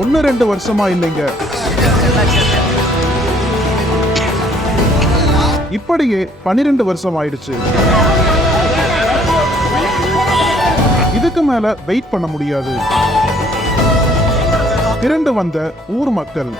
ஒன்னு ரெண்டு வருஷமா இல்லைங்க. இப்படியே பன்னிரெண்டு வருஷம் ஆயிடுச்சு. இதுக்கு மேல வெயிட் பண்ண முடியாது. திரண்டு வந்த ஊர் மக்கள்.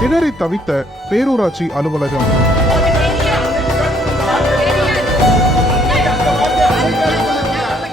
திணறி தவித்த பேரூராட்சி அலுவலகம்.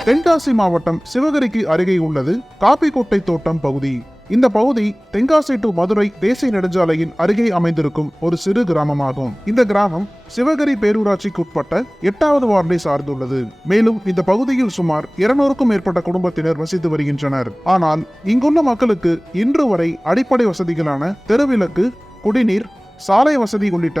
தென்காசி மாவட்டம் சிவகிரிக்கு அருகே உள்ளது காப்பிக்கோட்டை தோட்டம் பகுதி. இந்த பகுதி தென்காசி டு மதுரை தேசிய நெடுஞ்சாலையின் அருகே அமைந்திருக்கும் ஒரு சிறு கிராமமாகும். இந்த கிராமம் சிவகிரி பேரூராட்சிக்கு உட்பட்ட எட்டாவது வார்டை சார்ந்துள்ளது. மேலும் இந்த பகுதியில் சுமார் இருநூறுக்கும் மேற்பட்ட குடும்பத்தினர் வசித்து வருகின்றனர். ஆனால் இங்குள்ள மக்களுக்கு இன்று வரை அடிப்படை வசதிகளான தெருவிளக்கு குடிநீர் சாலை வசதி உள்ளிட்ட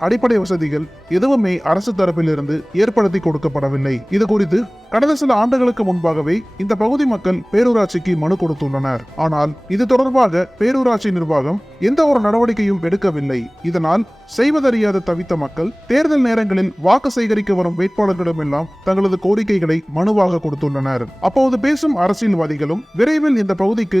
அடிப்படை வசதிகள் எதுவுமே அரசு தரப்பிலிருந்து ஏற்படுத்தி கொடுக்கப்படவில்லை. இது குறித்து கடந்த சில ஆண்டுகளுக்கு முன்பாகவே இந்த பகுதி மக்கள் பேரூராட்சிக்கு மனு கொடுத்துள்ளனர். ஆனால் இது தொடர்பாக பேரூராட்சி நிர்வாகம் எந்த ஒரு நடவடிக்கையும் எடுக்கவில்லை. இதனால் செய்வதறியாத தவித்த மக்கள் தேர்தல் நேரங்களில் வாக்கு சேகரிக்க வரும் வேட்பாளர்களிடமெல்லாம் தங்களது கோரிக்கைகளை மனுவாக கொடுத்துள்ளனர். அப்போது பேசும் அரசியல்வாதிகளும் விரைவில் இந்த பகுதிக்கு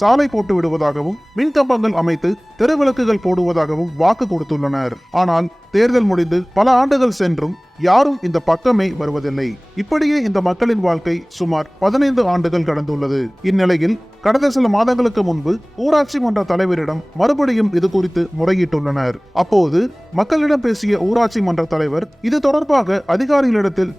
சாலை போட்டு விடுவதாகவும் மின் கம்பங்கள் அமைத்து தெருவிளக்குகள் போடுவதாகவும் வாக்கு கொடுத்துள்ளனர். ஆனால் தேர்தல் முடிந்து பல ஆண்டுகள் சென்றும் யாரும் இந்த பக்கமே வருவதில்லை. இப்படியே இந்த மக்களின் வாழ்க்கை சுமார் பதினைந்து ஆண்டுகள் கடந்துள்ளது. இந்நிலையில் கடந்த சில மாதங்களுக்கு முன்பு ஊராட்சி மன்ற தலைவரிடம் மறுபடியும் இது குறித்து முறையிட்டுள்ளனர். அப்போது மக்களிடம் பேசிய ஊராட்சி மன்ற தலைவர் இது தொடர்பாக அதிகாரிகளிடத்தில்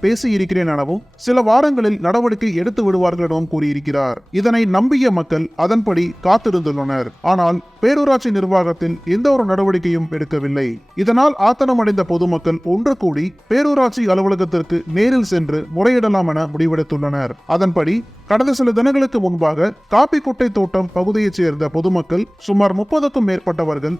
பேசியிருக்கிறேன் எனவும் சில வாரங்களில் நடவடிக்கை எடுத்து விடுவார்கள் எனவும் கூறியிருக்கிறார். இதனை நம்பிய மக்கள் அதன்படி காத்திருந்துள்ளனர். ஆனால் பேரூராட்சி நிர்வாகத்தில் எந்த ஒரு நடவடிக்கையும் எடுக்கவில்லை. இதனால் சாத்தனமடைந்த பொதுமக்கள் ஒன்று கூடி பேரூராட்சி அலுவலகத்திற்கு நேரில் சென்று முறையிடலாம் என முடிவெடுத்துள்ளனர். அதன்படி கடந்த சில தினங்களுக்கு முன்பாக காப்பிக்குட்டை தோட்டம் பகுதியைச் சேர்ந்த பொதுமக்கள் சுமார் முப்பதுக்கும் மேற்பட்டவர்கள்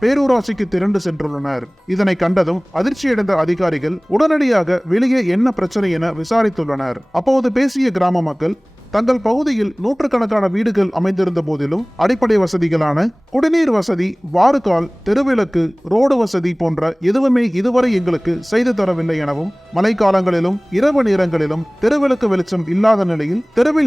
பேரூராட்சிக்கு திரண்டு சென்றுள்ளனர். இதனை கண்டதும் அதிர்ச்சியடைந்த அதிகாரிகள் உடனடியாக வெளியே என்ன பிரச்சனை என விசாரித்துள்ளனர். அப்போது பேசிய கிராம மக்கள் தங்கள் பகுதியில் நூற்றுக்கணக்கான வீடுகள் அமைந்திருந்த போதிலும் அடிப்படை வசதிகளான குடிநீர் வசதி வாறுகால் தெருவிளக்கு ரோடு வசதி போன்ற எதுவுமே இதுவரை எங்களுக்கு செய்து தரவில்லை எனவும் மழைக்காலங்களிலும் இரவு நேரங்களிலும் தெருவிளக்கு வெளிச்சம் இல்லாத நிலையில் தெருவில்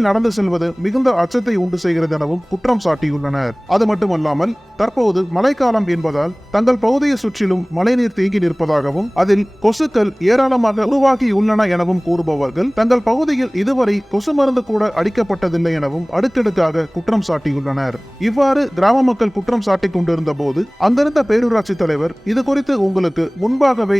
நடந்து செல்வது மிகுந்த அச்சத்தை உண்டு செய்கிறது எனவும் குற்றம் சாட்டியுள்ளனர். அது மட்டுமல்லாமல் தற்போது மழைக்காலம் என்பதால் தங்கள் பகுதியை சுற்றிலும் மழைநீர் தேங்கி நிற்பதாகவும் அதில் கொசுக்கள் ஏராளமாக உருவாகி உள்ளன எனவும் கூறுபவர்கள் தங்கள் பகுதியில் இதுவரை கொசு மருந்து கூட அடிக்கப்பட்டதில்லை எனவும் அடுக்கடுக்காக குற்றம் சாட்டியுள்ளனர். இவ்வாறு கிராம மக்கள் குற்றம் சாட்டிக் கொண்டிருந்த போது அங்கிருந்த பேரூராட்சி தலைவர் இது குறித்து உங்களுக்கு முன்பாகவே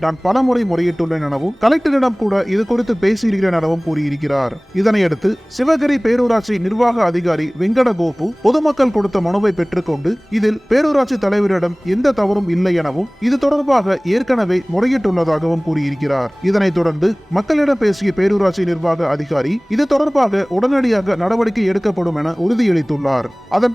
நான் பலமுறை முறையிட்டுள்ளேன் எனவும் கலெக்டரிடம் கூட இது குறித்து பேசியிருக்கிறேன் எனவும் கூறியிருக்கிறார். இதனையடுத்து சிவகிரி பேரூராட்சி நிர்வாக அதிகாரி வெங்கட கோபு பொதுமக்கள் கொடுத்த மனுவை பெற்றுக்கொண்டு இதில் பேரூராட்சி தலைவரிடம் எந்த தவறும் இல்லை எனவும் இது தொடர்பாக ஏற்கனவே முறையிட்டுள்ளதாகவும் கூறியிருக்கிறார். இதனைத் தொடர்ந்து மக்களிடம் பேசிய பேரூராட்சி நிர்வாக அதிகாரி இது தொடர்பாக உடனே உடனடியாக நடவடிக்கை எடுக்கப்படும் என உறுதியளித்துள்ளார். அதன்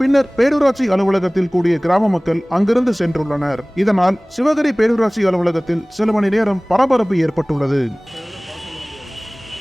பின்னர் பேரூராட்சி அலுவலகத்தில் கூடிய கிராம மக்கள் அங்கிருந்து சென்றுள்ளனர். இதனால் சிவகிரி பேரூராட்சி அலுவலகத்தில் சில மணி நேரம் பரபரப்பு ஏற்பட்டுள்ளது.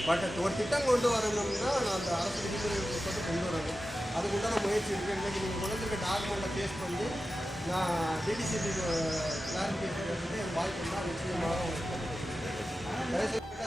பட் ஒரு திட்டம் கொண்டு வரணும்னா நான் அந்த அரசு விதிமுறைகளுக்கு உட்பட்டு கொண்டு வரணும். அதுக்கு உண்டான முயற்சி இருக்குது இன்றைக்கி நீங்கள் கொண்டு வந்திருக்க டாக்குமெண்ட்டை பேஸ் பண்ணி நான் டிடிசிபி கிளாரிஃபிகேஷன் எடுத்துட்டு என் வாய்ப்பு இருந்தால் நிச்சயமாக உங்களுக்கு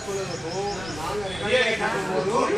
சொல்லுங்க இப்போ நாங்கள் ஒண்ணுமே நம்ம